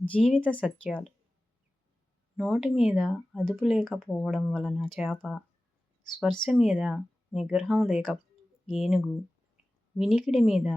జీవిత సత్యాలు. నోటి మీద అదుపు లేకపోవడం వలన చేప స్పర్శ మీద నిగ్రహం లేక ఏనుగు వినికిడి మీద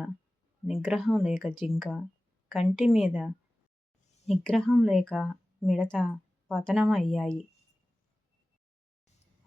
నిగ్రహం లేక జింక కంటి మీద నిగ్రహం లేక మిడత పతనం అయ్యాయి.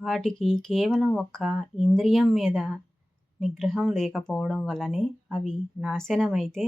వాటికి కేవలం ఒక్క ఇంద్రియం మీద నిగ్రహం లేకపోవడం వల్లనే అవి నాశనమైతే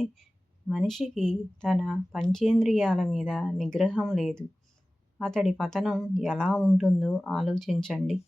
మనిషికి తన పంచేంద్రియాల మీద నిగ్రహం లేదు. అతడి పతనం ఎలా ఉంటుందో ఆలోచించండి.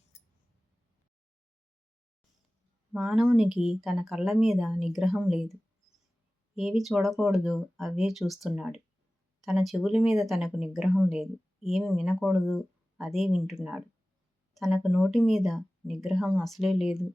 మానవునికి తన కళ్ళ మీద నిగ్రహం లేదు. ఏవి చూడకూడదు అవే చూస్తున్నాడు. తన చెవుల మీద తనకు నిగ్రహం లేదు. ఏమి వినకూడదు అదే వింటున్నాడు. తనకు నోటి మీద నిగ్రహం అసలే లేదు.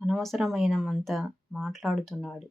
అనవసరమైనంత మాట్లాడుతున్నాడు.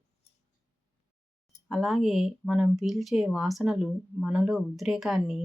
అలాగే మనం పీల్చే వాసనలు మనలో ఉద్రేకాన్ని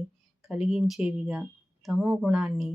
కలిగించేవిగా తమో గుణాన్ని.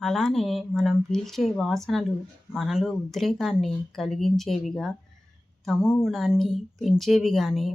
అలానే మనం పీల్చే వాసనలు మనలో ఉద్రేకాన్ని కలిగించేవిగా తమో గుణాన్ని పెంచేవిగానే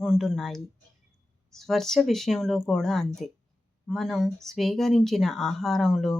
ఉంటున్నాయి. స్పర్శ విషయంలో కూడా అంతే. మనం స్వీకరించిన ఆహారంలో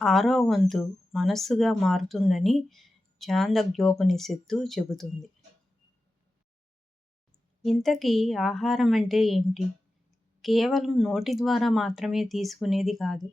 ఆరో వంతు మనస్సుగా మారుతుందని చాందగ్యోపనిషత్తు చెబుతుంది. ఇంతకీ ఆహారం అంటే ఏంటి? కేవలం నోటి ద్వారా మాత్రమే తీసుకునేది కాదు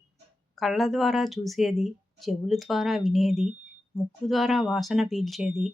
కళ్ళ ద్వారా చూసేది చెవుల ద్వారా వినేది ముక్కు ద్వారా వాసన పీల్చేది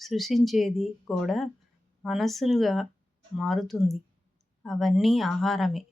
సృశించేది కూడా మనస్సుగా మారుతుంది. అవన్నీ ఆహారమే.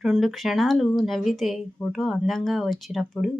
రెండు క్షణాలు నవ్వితే ఫోటో అందంగా వచ్చినప్పుడు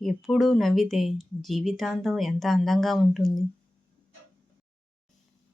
ఎప్పుడూ నవ్వితే జీవితాంతం ఎంత అందంగా ఉంటుంది?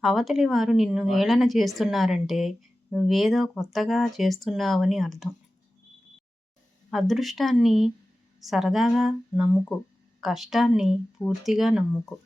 అవతలి వారు నిన్ను హేళన చేస్తున్నారంటే నువ్వేదో కొత్తగా చేస్తున్నావని అర్థం. అదృష్టాన్ని సరదాగా నమ్ముకో కష్టాన్ని పూర్తిగా నమ్ముకో.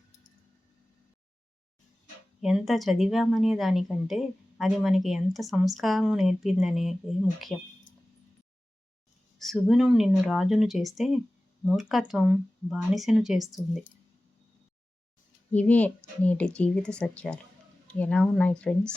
ఎంత చదివామనే దానికంటే అది మనకి ఎంత సంస్కారం నేర్పిందనేదే ముఖ్యం. సుగుణం నిన్ను రాజును చేస్తే మూర్ఖత్వం బానిసను చేస్తుంది. ఇవే నేటి జీవిత సత్యాలు. ఎలా ఉన్నాయి ఫ్రెండ్స్?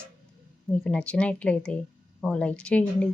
మీకు నచ్చినట్లయితే ఓ లైక్ చేయండి.